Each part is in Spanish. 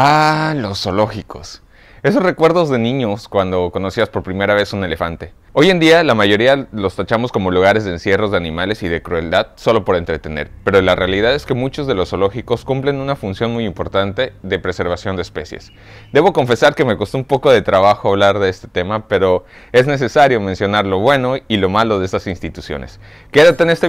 Ah, los zoológicos. Esos recuerdos de niños cuando conocías por primera vez un elefante. Hoy en día la mayoría los tachamos como lugares de encierros de animales y de crueldad solo por entretener, pero la realidad es que muchos de los zoológicos cumplen una función muy importante de preservación de especies. Debo confesar que me costó un poco de trabajo hablar de este tema, pero es necesario mencionar lo bueno y lo malo de estas instituciones. Quédate en este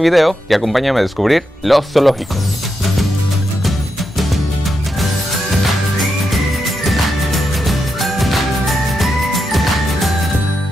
video y acompáñame a descubrir los zoológicos.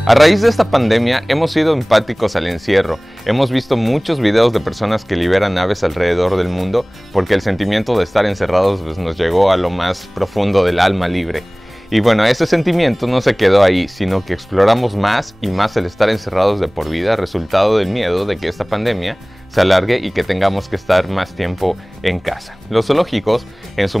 A raíz de esta pandemia hemos sido empáticos al encierro. Hemos visto muchos videos de personas que liberan aves alrededor del mundo porque el sentimiento de estar encerrados pues, nos llegó a lo más profundo del alma libre. Y bueno, ese sentimiento no se quedó ahí, sino que exploramos más y más el estar encerrados de por vida, resultado del miedo de que esta pandemia se alargue y que tengamos que estar más tiempo en casa. Los zoológicos, en su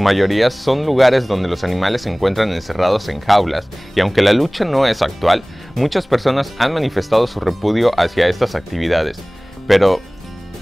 mayoría, son lugares donde los animales se encuentran encerrados en jaulas y aunque la lucha no es actual, muchas personas han manifestado su repudio hacia estas actividades. Pero,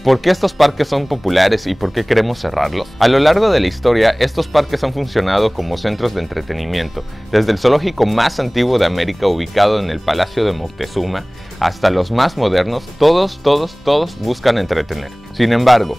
¿por qué estos parques son populares y por qué queremos cerrarlos? A lo largo de la historia, estos parques han funcionado como centros de entretenimiento, desde el zoológico más antiguo de América ubicado en el Palacio de Moctezuma hasta los más modernos, todos, todos, todos buscan entretener. Sin embargo,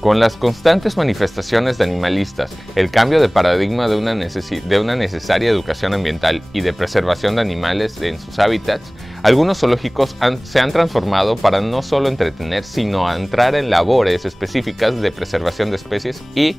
con las constantes manifestaciones de animalistas, el cambio de paradigma de una, de una, necesaria educación ambiental y de preservación de animales en sus hábitats, algunos zoológicos se han transformado para no solo entretener, sino a entrar en labores específicas de preservación de especies y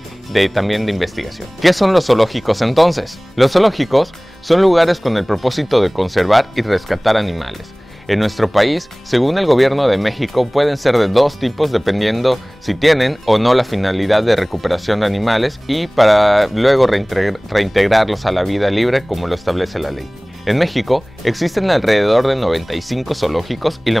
de, también de investigación. ¿Qué son los zoológicos entonces? Los zoológicos son lugares con el propósito de conservar y rescatar animales en nuestro país, según el gobierno de México, pueden ser de dos tipos dependiendo si tienen o no la finalidad de recuperación de animales y para luego reintegrarlos a la vida libre como lo establece la ley. En México existen alrededor de 95 zoológicos y la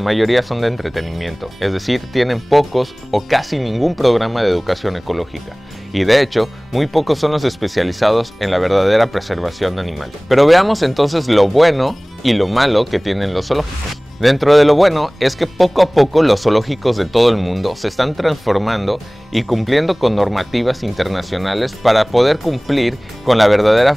mayoría son de entretenimiento, es decir, tienen pocos o casi ningún programa de educación ecológica. Y de hecho, muy pocos son los especializados en la verdadera preservación de animales. Pero veamos entonces lo bueno y lo malo que tienen los zoológicos. Dentro de lo bueno es que poco a poco los zoológicos de todo el mundo se están transformando y cumpliendo con normativas internacionales para poder cumplir con la verdadera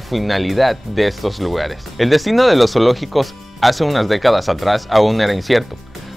finalidad de estos lugares. El destino de los zoológicos hace unas décadas atrás aún era incierto,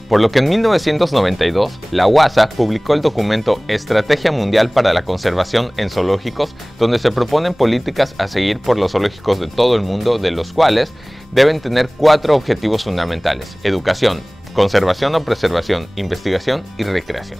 por lo que en 1992 la UASA publicó el documento Estrategia Mundial para la Conservación en Zoológicos, donde se proponen políticas a seguir por los zoológicos de todo el mundo, de los cuales deben tener cuatro objetivos fundamentales, educación, conservación o preservación, investigación y recreación.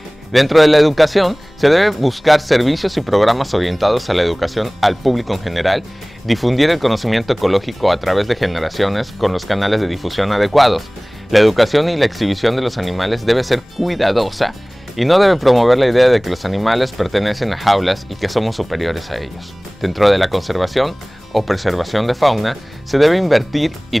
Dentro de la educación, se debe buscar servicios y programas orientados a la educación al público en general, difundir el conocimiento ecológico a través de generaciones con los canales de difusión adecuados. La educación y la exhibición de los animales debe ser cuidadosa y no debe promover la idea de que los animales pertenecen a jaulas y que somos superiores a ellos. Dentro de la conservación, o preservación de fauna, se debe invertir y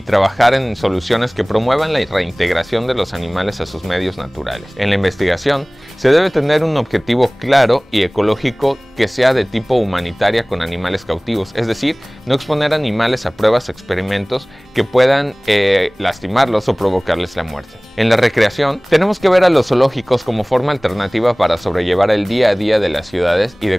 trabajar en soluciones que promuevan la reintegración de los animales a sus medios naturales. En la investigación, se debe tener un objetivo claro y ecológico que sea de tipo humanitaria con animales cautivos, es decir, no exponer animales a pruebas o experimentos que puedan eh, lastimarlos o provocarles la muerte. En la recreación, tenemos que ver a los zoológicos como forma alternativa para sobrellevar el día a día de las ciudades y de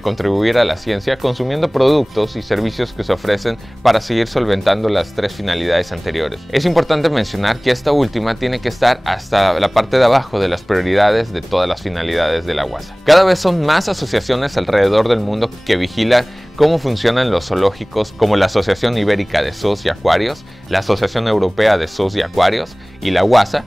contribuir a la ciencia consumiendo productos y servicios que se ofrecen para seguir solventando las tres finalidades anteriores. Es importante mencionar que esta última tiene que estar hasta la parte de abajo de las prioridades de todas las finalidades de la UASA. Cada vez son más asociaciones alrededor del mundo que vigilan cómo funcionan los zoológicos como la Asociación Ibérica de Zoos y Acuarios, la Asociación Europea de Zoos y Acuarios y la UASA,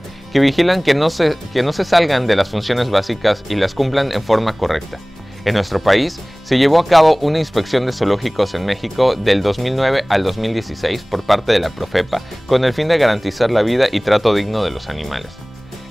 que vigilan que no, se, que no se salgan de las funciones básicas y las cumplan en forma correcta. En nuestro país se llevó a cabo una inspección de zoológicos en México del 2009 al 2016 por parte de la Profepa con el fin de garantizar la vida y trato digno de los animales.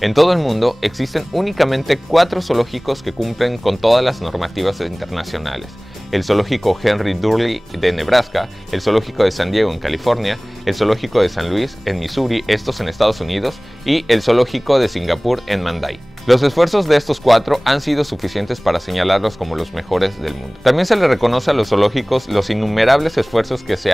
En todo el mundo existen únicamente cuatro zoológicos que cumplen con todas las normativas internacionales. El zoológico Henry Durley de Nebraska, el zoológico de San Diego en California, el zoológico de San Luis en Missouri, estos en Estados Unidos, y el zoológico de Singapur en Mandai. Los esfuerzos de estos cuatro han sido suficientes para señalarlos como los mejores del mundo. También se le reconoce a los zoológicos los innumerables esfuerzos que se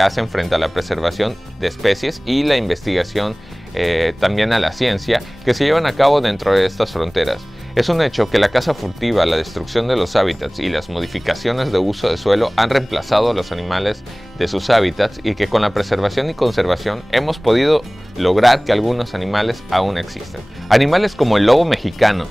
hacen frente a la preservación de especies y la investigación eh, también a la ciencia que se llevan a cabo dentro de estas fronteras. Es un hecho que la caza furtiva, la destrucción de los hábitats y las modificaciones de uso de suelo han reemplazado a los animales de sus hábitats y que con la preservación y conservación hemos podido lograr que algunos animales aún existen. Animales como el lobo mexicano,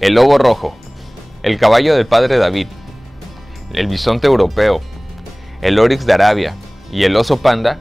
el lobo rojo, el caballo del padre David, el bisonte europeo, el oryx de Arabia y el oso panda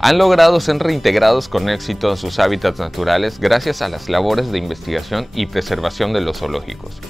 han logrado ser reintegrados con éxito en sus hábitats naturales gracias a las labores de investigación y preservación de los zoológicos.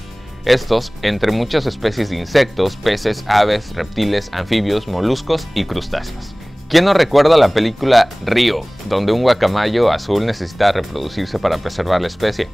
Estos, entre muchas especies de insectos, peces, aves, reptiles, anfibios, moluscos y crustáceos. ¿Quién no recuerda la película Río, donde un guacamayo azul necesita reproducirse para preservar la especie?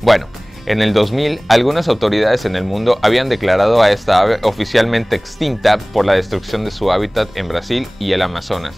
Bueno, en el 2000, algunas autoridades en el mundo habían declarado a esta ave oficialmente extinta por la destrucción de su hábitat en Brasil y el Amazonas.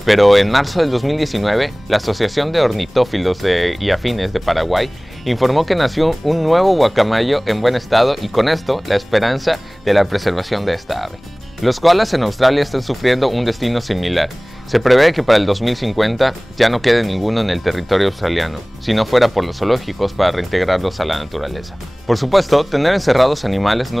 Pero en marzo del 2019, la Asociación de Ornitófilos y Afines de Paraguay informó que nació un nuevo guacamayo en buen estado y con esto la esperanza de la preservación de esta ave. Los koalas en Australia están sufriendo un destino similar. Se prevé que para el 2050 ya no quede ninguno en el territorio australiano, si no fuera por los zoológicos para reintegrarlos a la naturaleza. Por supuesto, tener encerrados animales no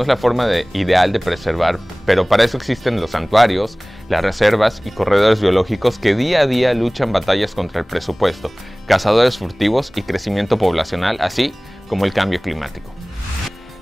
es la forma ideal de preservar, pero para eso existen los santuarios, las reservas y corredores biológicos que día a día luchan batallas contra el presupuesto, cazadores furtivos y crecimiento poblacional, así como el cambio climático.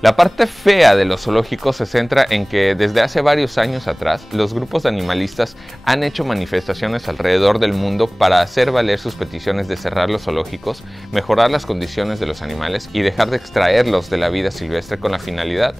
La parte fea de los zoológicos se centra en que desde hace varios años atrás los grupos de animalistas han hecho manifestaciones alrededor del mundo para hacer valer sus peticiones de cerrar los zoológicos, mejorar las condiciones de los animales y dejar de extraerlos de la vida silvestre con la finalidad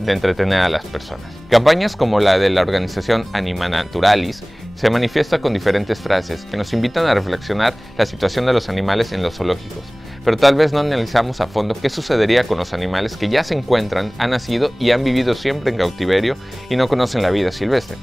de entretener a las personas. Campañas como la de la organización Anima Naturalis se manifiesta con diferentes frases que nos invitan a reflexionar la situación de los animales en los zoológicos, pero tal vez no analizamos a fondo qué sucedería con los animales que ya se encuentran, han nacido y han vivido siempre en cautiverio y no conocen la vida silvestre.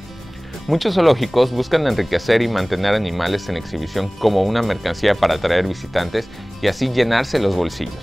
Muchos zoológicos buscan enriquecer y mantener animales en exhibición como una mercancía para atraer visitantes y así llenarse los bolsillos.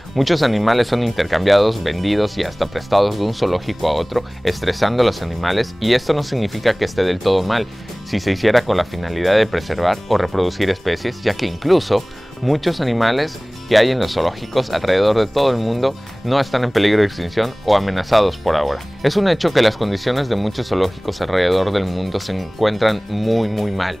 Muchos animales son intercambiados, vendidos y hasta prestados de un zoológico a otro, estresando a los animales y esto no significa que esté del todo mal si se hiciera con la finalidad de preservar o reproducir especies, ya que incluso muchos animales que hay en los zoológicos alrededor de todo el mundo no están en peligro de extinción o amenazados por ahora. Es un hecho que las condiciones de muchos zoológicos alrededor del mundo se encuentran muy muy mal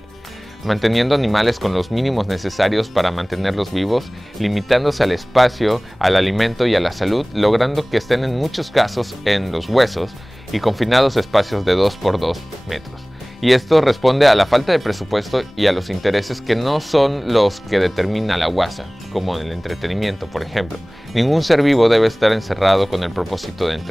manteniendo animales con los mínimos necesarios para mantenerlos vivos, limitándose al espacio, al alimento y a la salud, logrando que estén en muchos casos en los huesos y confinados espacios de 2 por 2 metros y esto responde a la falta de presupuesto y a los intereses que no son los que determina la guasa, como el entretenimiento, por ejemplo. Ningún ser vivo debe estar encerrado con el propósito de,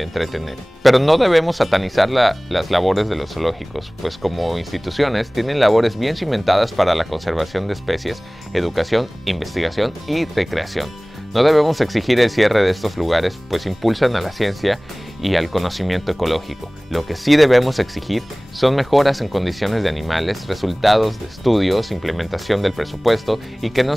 entretener. Pero no debemos satanizar las labores de los zoológicos, pues como instituciones tienen labores bien cimentadas para la conservación de especies, educación, investigación y recreación. No debemos exigir el cierre de estos lugares, pues impulsan a la ciencia y al conocimiento ecológico. Lo que sí debemos exigir son mejoras en condiciones de animales, resultados de estudios, implementación del presupuesto y que no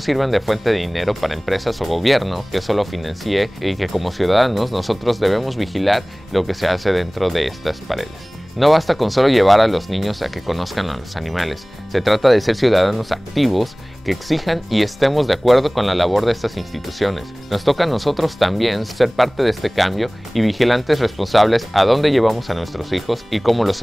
sirvan de fuente de dinero para empresas o gobierno que solo financie y que como ciudadanos nosotros debemos vigilar lo que se hace dentro de estas paredes. No basta con solo llevar a los niños a que conozcan a los animales, se trata de ser ciudadanos activos que exijan y estemos de acuerdo con la labor de estas instituciones. Nos toca a nosotros también ser parte de este cambio y vigilantes responsables a dónde llevamos a nuestros hijos y cómo los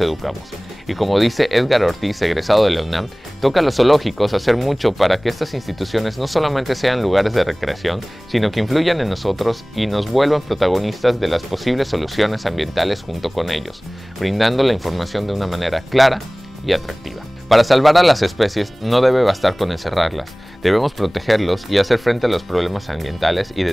educamos. Y como dice Edgar Ortiz, egresado de la UNAM, toca a los zoológicos hacer mucho para que estas instituciones no solamente sean lugares de recreación, sino que influyan en nosotros y nos vuelvan protagonistas de las posibles soluciones ambientales junto con ellos, brindando la información de una manera clara y atractiva. Para salvar a las especies no debe bastar con encerrarlas, debemos protegerlos y hacer frente a los problemas ambientales y de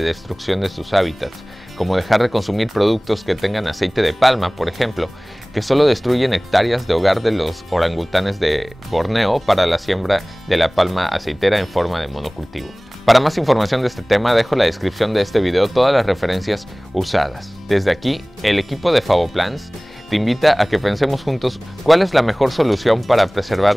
destrucción de sus hábitats, como dejar de consumir productos que tengan aceite de palma, por ejemplo, que solo destruyen hectáreas de hogar de los orangutanes de Borneo para la siembra de la palma aceitera en forma de monocultivo. Para más información de este tema dejo en la descripción de este video todas las referencias usadas. Desde aquí, el equipo de Favoplans te invita a que pensemos juntos cuál es la mejor solución para preservar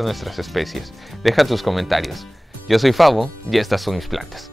nuestras especies. Deja tus comentarios. Yo soy Favo y estas son mis plantas.